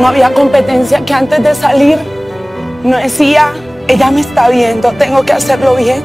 No había competencia que antes de salir no decía, ella me está viendo, tengo que hacerlo bien.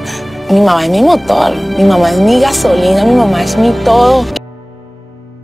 Mi mamá es mi motor, mi mamá es mi gasolina, mi mamá es mi todo.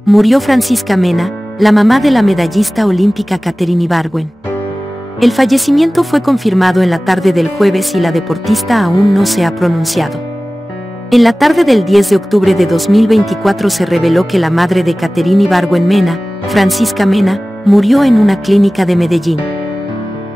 Murió Francisca Mena, la mamá de la medallista olímpica Caterine Ibargüen. El fallecimiento fue confirmado en la tarde del jueves y la deportista aún no se ha pronunciado. En la tarde del 10 de octubre de 2024 se reveló que la madre de Caterine Ibargüen Mena, Francisca Mena, murió en una clínica de Medellín.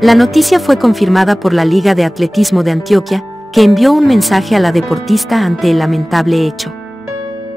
La noticia fue confirmada por la Liga de Atletismo de Antioquia, que envió un mensaje a la deportista ante el lamentable hecho.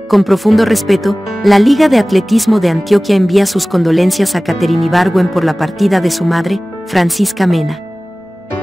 Con profundo respeto, la Liga de Atletismo de Antioquia envía sus condolencias a Caterine Ibargüen por la partida de su madre, Francisca Mena.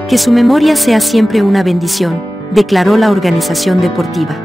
Que su memoria sea siempre una bendición, declaró la organización deportiva.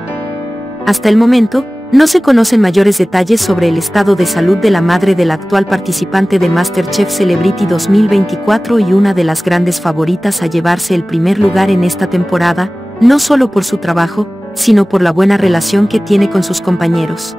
Hasta el momento, no se conocen mayores detalles sobre el estado de salud de la madre del actual participante de MasterChef Celebrity 2024 y una de las grandes favoritas a llevarse el primer lugar en esta temporada, no solo por su trabajo, sino por la buena relación que tiene con sus compañeros.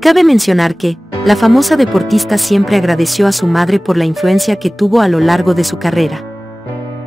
Cabe mencionar que, la famosa deportista siempre agradeció a su madre por la influencia que tuvo a lo largo de su carrera.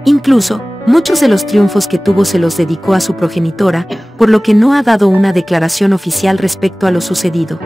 Incluso, muchos de los triunfos que tuvo se los dedicó a su progenitora, por lo que no ha dado una declaración oficial respecto a lo sucedido.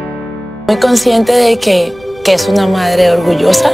Muy consciente de que, que es una madre orgullosa.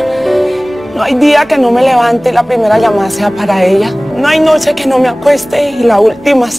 No hay día que no me levante y la primera llamada sea para ella. No hay noche que no me acueste y la última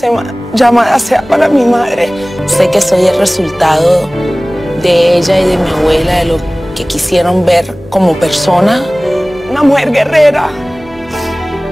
llamada sea para mi madre. Sé que soy el resultado de ella y de mi abuela, de lo que quisieron ver como persona. Una mujer guerrera,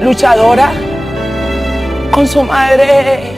luchadora, con su madre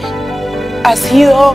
ha sido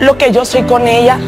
lo que yo soy con ella.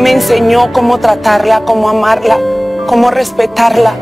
Me enseñó cómo tratarla, cómo amarla, cómo respetarla.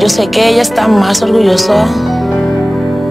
Yo sé que ella está más orgullosa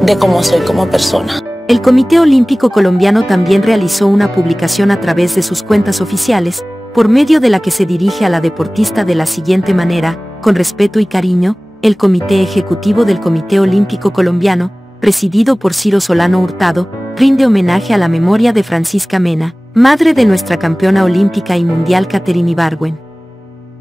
de cómo soy como persona. El Comité Olímpico Colombiano también realizó una publicación a través de sus cuentas oficiales, por medio de la que se dirige a la deportista de la siguiente manera, con respeto y cariño, el Comité Ejecutivo del Comité Olímpico Colombiano, presidido por Ciro Solano Hurtado, rinde homenaje a la memoria de Francisca Mena, madre de nuestra campeona olímpica y mundial Caterine Ibargüen.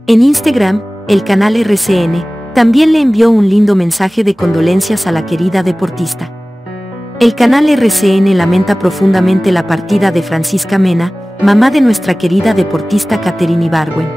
En Instagram, el canal RCN, también le envió un lindo mensaje de condolencias a la querida deportista. El canal RCN lamenta profundamente la partida de Francisca Mena, mamá de nuestra querida deportista Caterine Ibargüen.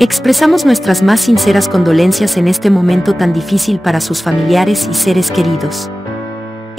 Expresamos nuestras más sinceras condolencias en este momento tan difícil para sus familiares y seres queridos.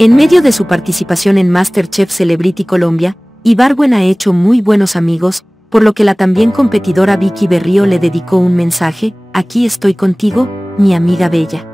En medio de su participación en MasterChef Celebrity Colombia, Ibargüen ha hecho muy buenos amigos, por lo que la también competidora Vicky Berrío le dedicó un mensaje, aquí estoy contigo, mi amiga bella.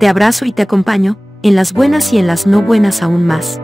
Te abrazo y te acompaño, en las buenas y en las no buenas aún más.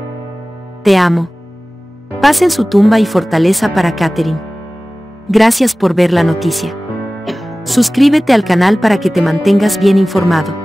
Te amo. Paz en su tumba y fortaleza para Catherine. Gracias por ver la noticia. Suscríbete al canal para que te mantengas bien informado.